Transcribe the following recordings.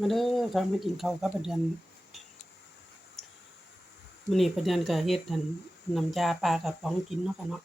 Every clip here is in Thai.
มาเด้อค่ะมากินข้าวกับประเดือนมื้อนี้ประเดือนก็เฮ็ดอันน้ำยาปลากระป๋องกินเนาะค่ะเนาะ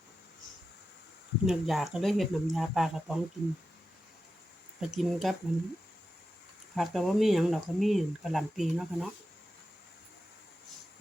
เนึกอยากก็เลยเฮ็ดน้ำยาปลากระป๋องกินไปกินกับอันผักก็บ่มีหยังดอกก็มีกระหล่ำปีเนาะค่ะเนาะ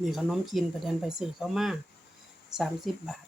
นี่ขนมจีนประเดือนไปซื้อเขามา30บบาท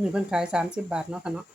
นี่เพิ่นขาย30บาทเนาะค่ะเนาะ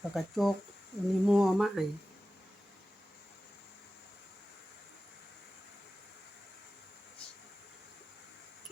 แล้วก็โจ๊ก อันนี้มู่เอามาให้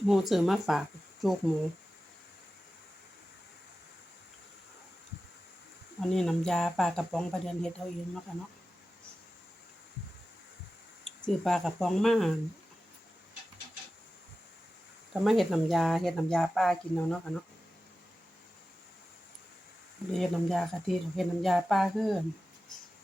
หมู่ซื้อมาฝากโจกหมู อันนี้น้ำยาปลากระป๋องประเดือนเฮ็ดเอาเองเนาะค่ะเนาะซื้อปลากระป๋องมาก็มาเฮ็ดน้ำยาเฮ็ดน้ำยาปลากินเอาเนาะค่ะเนาะ เฮ็ดน้ำยากะทิเฮ็ดน้ำยาปลาคือ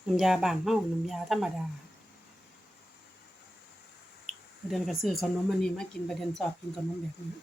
น้ำยาบ้านเฮาน้ำยาธรรมดาประเดือนก็ซื้อขนมอันนี้มากินประเดือนชอบกินขนมแบบนี้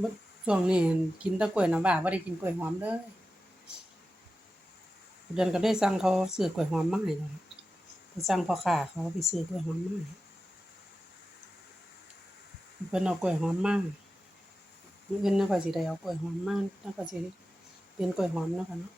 บ่ช่วงนี้กินแต่กล้วยน้ำว้าบ่ได้กินกล้วยหอมเลยเดือนก็ได้สั่งเขาซื้อกล้วยหอมมาให้แล้วไปสั่งพ่อค้าเขาไปซื้อกล้วยหอมมาเพิ่นเอากล้วยหอมมา มื้ออื่นน่ะข้อยสิได้เอากล้วยหอมมาแล้วก็สิเป็นกล้วยหอมเนาะค่ะเนาะ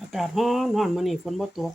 อากาศร้อนร้อนมื้อนี้ฝนบ่ตก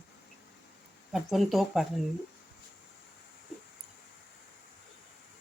บัดฝนตกบัดอัน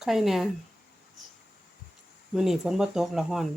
ไข่แน่มื้อนี้ฝนบ่ตกล้วร้อน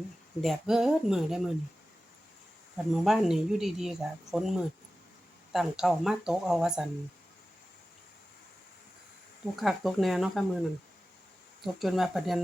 แดดเบิดมื้อเด้มื้อนี้บัดเมื่อวานนี่อยู่ดีๆก็ฝนมืด ตั้งเข้ามาตกเอาว่าซั่นตกคักตกแน่เนาะค่ะมือนั้นตกจนว่าประเด็น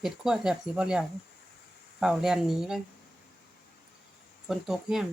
เฮ็ดครัวแทบสิบ่แล้วฟ้าแลนหนีเลยฝนตกแรง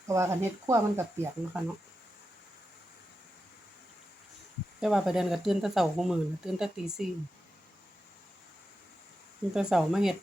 เพราะว่าคันเฮ็ดครัวมันก็เปียกเนาะคะเนาะแต่ว่าประเด็นก็ตื่นต่เช้าคุมื้อน่ะตื่นต่ตี4ตื่นต่เช้ามาเฮ็ด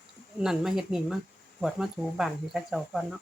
นั่นมาเฮ็ดนี่มากวดมาถูบ้านให้เขาเจ้าก่อนเนาะ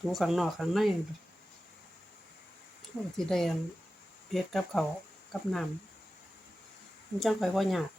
ถูข้างนอกข้างในก็สิได้เฮ็ดกับเขากับน้ำมันจังค่อยบ่ยาก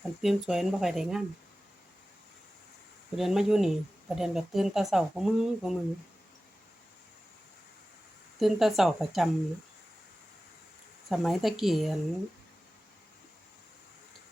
คันตื่นสวยมันบ่ค่อยได้งานประเด็นมาอยู่นี่ประเด็นก็ตื่นต่เช้าคุมื้อคุมื้อตื่นต่เช้าประจำสมัยแต่กี้อั่น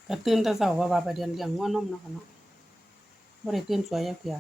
ก็ตื่นต่เช้าเพราว่าประเด็นเลี้ยงงัวนมเนาะค่ะเนาะบ่ได้ตื่นสวยจักเทื่อ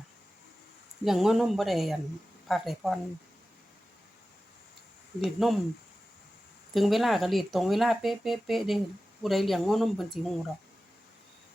เลี้ยงงัวนมบ่ได้อัน พักได้ผ่อนรีดนมถึงเวลาก็รีดตรงเวลาเป๊ะๆๆเดะผู้ใดเลี้ยงงัวนมเพิ่นสิรู้ดอก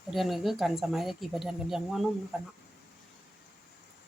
ประเด็นก็คือกันสมัยต่กี้ประเด็นก็เลี้ยงงัวนมนะคะเนาะ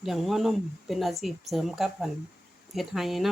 เลี้ยงงัวนมเป็นอาชีพเสริมกับอันเฮ็ดไร่น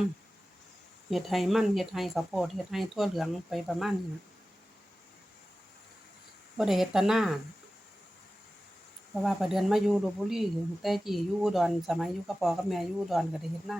ำเฮ็ดไร่มันเฮ็ดไร่ข้าวโพดเฮ็ดไร่ถั่วเหลืองไปประมาณนี้ล่ะบ่ได้เฮ็ดแต่นา เพราะว่าประเดือนมาอยู่ลพบุรีตั้งแต่กี้อยู่อุดรสมัยอยู่กับพ่อกับแม่อยู่อุดรก็ได้เฮ็ดนา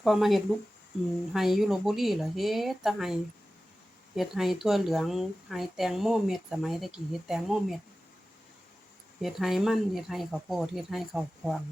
พอมาเฮ็ดลุอืมไร่อยู่ลบุรีแล้วเฮ็ดต่ไร่เฮ็ดไร่ถั่วเหลืองไร่แตงโมเม็ดสมัยต่กี้เฮ็ดแตงโมเม็ดเฮ็ดไร่มันเฮ็ดไร่ข้าวโพดเฮ็ดไร่ข้าวขวาง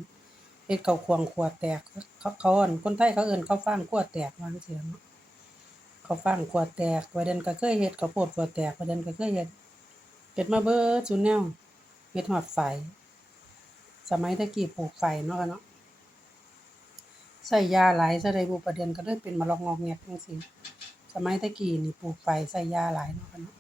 เฮ็ดข้าวขวางขัวแตกเขาเขาอั่นคนไทยเขาเอิ้นข้าวฟ่างขัวแตกวาจั่งซี้ล่ะเนาะ ข้าวฟ่างขัวแตกว่าเด่นก็เคยเฮ็ดข้าวโพดขัวแตกว่าเด่นก็เคยเฮ็ดเฮ็ดมาเบิดซุนแนวเฮ็ดฮอดฝ้ายสมัยต่กี้ปลูกฝ้ายเนาะค่ะเนาะใช้ยาหลายซะได้บุประเด็นก็เลยเป็นมะลอกงอกแงกจังซี่สมัยต่กี้นี่ปลูกฝ้ายใช้ยาหลายเนาะค่ะเนาะ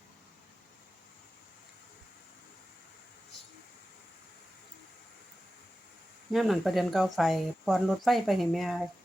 ยามนั้นประเด็นก็เอาไฟป้อนรถไฟไปให้แม่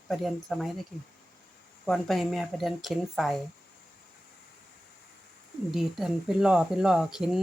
ประเด็นสมัยต่กี้ ป้อนไปแม่ประเด็นเข็นไฟ ดีดอันเป็นล้อเป็นล้อเข็น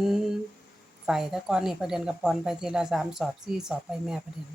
ไฟแต่ก่อนนี่ประเด็นก็ป้อนไปทีละ3สอบ4สอบไปแม่ประเด็น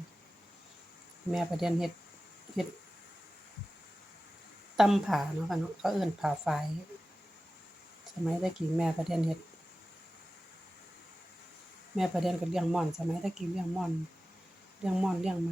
แม่ประเด็นเฮ็ดเฮ็ดตำผ้าเนาะค่ะเนาะเขาเอิ้นผ้าฝ้ายสมัยต่กี้แม่ประเด็นเฮ็ดแม่ประเด็นก็เลี้ยงม่อนสมัยต่กี้เลี้ยงม่อนเลี้ยงม่อนเลี้ยงไหม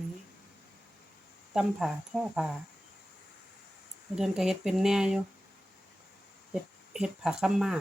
ตำผ้าทอผ้า เดือนก็เฮ็ดเป็นแน่อยู่เฮ็ดเฮ็ดผ้าขามา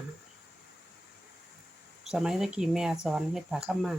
สมัยต่กี้แม่สอนเฮ็ดผ้าขามา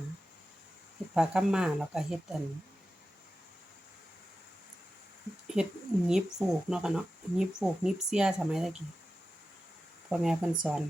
เฮ็ดผ้าขามาแล้วก็เฮ็ดอันเฮ็ดหนีบฟูกเนาะค่ะเนาะหนีบฟูกหนีบเสียสมัยตะกี้พ่อแม่เพิ่นสอน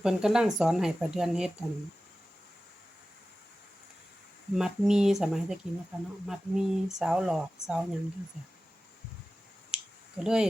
เพิ่นกำลังสอนให้ประเดือนเฮ็ดอัน มัดมีสมัยตะกี้เนาะคะเนาะมัดมี่ซาวหลอกซาวหยังจั่งซี้ก็เลย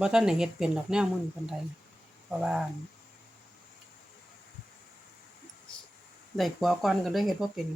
บ่ทันได้เฮ็ดเป็นดอกแนวมู่นี้ปานใดเพราะว่าได้ผัวก่อนก็เลยเฮ็ดบ่เป็น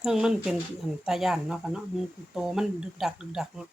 เทิงมันเป็นอันตาย้านเนาะค่ะเนาะมันโตมันดึกดักดึกดักเนาะ